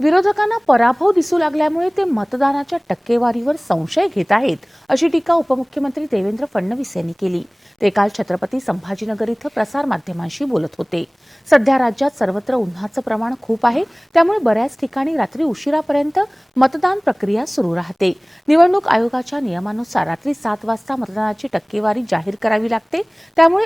विरोधकांना पराभव दिसू लागल्यामुळे ते मतदानाच्या टक्केवारीवर संशय घेत आहेत अशी टीका उपमुख्यमंत्री देवेंद्र फडणवीस यांनी केली. ते काल छत्रपती संभाजीनगर इथं प्रसारमाध्यमांशी बोलत होते. सध्या राज्यात सर्वत्र उन्हाचं प्रमाण खूप आहे त्यामुळे बऱ्याच ठिकाणी रात्री उशिरापर्यंत मतदान प्रक्रिया सुरू राहते. निवडणूक आयोगाच्या नियमानुसार रात्री सात वाजता मतदानाची टक्केवारी जाहीर करावी लागते त्यामुळे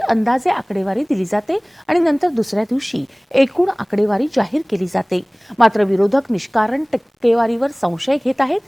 अंदाजे आकडेवारी दिली जाते आणि नंतर दुसऱ्या दिवशी एकूण आकडेवारी जाहीर केली जाते. मात्र विरोधक निष्कारण टक्केवारीवर संशय घेत आहेत.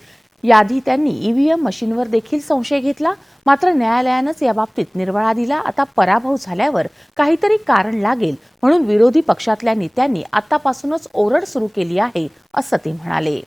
याआधी त्यांनी ईव्हीएम मशीनवर देखील संशय घेतला. मात्र न्यायालयानंच याबाबतीत निर्वाळा दिला. आता पराभव झाल्यावर काहीतरी कारण लागेल म्हणून विरोधी पक्षातल्या नेत्यांनी आतापासूनच ओरड सुरू केली आहे असं ते म्हणाले.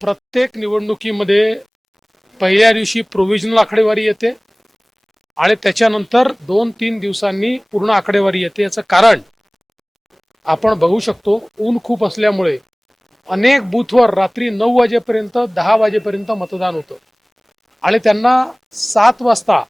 प्रत्येक निवडणुकीमध्ये पहिल्या दिवशी प्रोव्हिजनल आकडेवारी येते. आणि त्याच्यानंतर दोन तीन दिवसांनी पूर्ण आकडेवारी येते याचं कारण आपण बघू शकतो ऊन खूप असल्यामुळे अनेक बूथवर रात्री नऊ वाजेपर्यंत दहा वाजेपर्यंत मतदान होतं. आणि त्यांना सात वाजता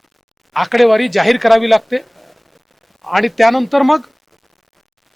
आकडेवारी जाहीर करावी लागते. आणि त्यानंतर मग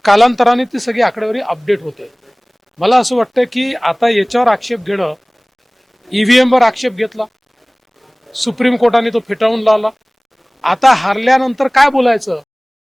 कालांतराने ती सगळी आकडेवारी अपडेट होते. मला असं वाटतं की आता याच्यावर आक्षेप घेणं ईव्हीएमवर आक्षेप घेतला सुप्रीम कोर्टाने तो फेटाळून लावला. आता हारल्यानंतर काय बोलायचं?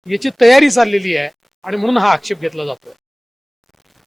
याची तयारी चाललेली आहे आणि म्हणून हा आक्षेप घेतला जातो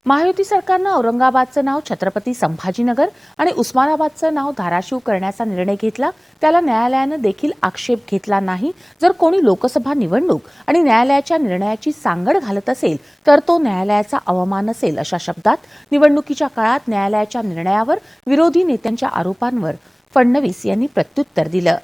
महायुती सरकारनं औरंगाबादचं नाव छत्रपती संभाजीनगर आणि उस्मानाबादचं नाव धाराशिव करण्याचा निर्णय घेतला. त्याला न्यायालयानं देखील आक्षेप घेतला नाही. जर कोणी लोकसभा निवडणूक आणि न्यायालयाच्या निर्णयाची सांगड घालत असेल तर तो न्यायालयाचा अवमान असेल अशा शब्दात निवडणुकीच्या काळात न्यायालयाच्या निर्णयावर विरोधी नेत्यांच्या आरोपांवर फडणवीस यांनी प्रत्युत्तर दिलं.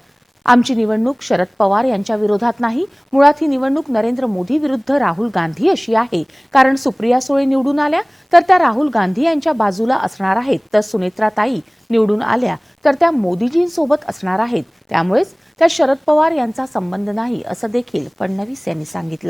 आमची निवडणूक शरद पवार यांच्या विरोधात नाही. मुळात ही निवडणूक नरेंद्र मोदी विरुद्ध राहुल गांधी अशी आहे. कारण सुप्रिया सुळे निवडून आल्या तर त्या राहुल गांधी यांच्या बाजूला असणार आहेत. तर सुनेत्राताई निवडून आल्या तर त्या मोदीजींसोबत असणार आहेत. त्यामुळेच त्या शरद पवार यांचा संबंध नाही असं देखील फडणवीस यांनी सांगितलं.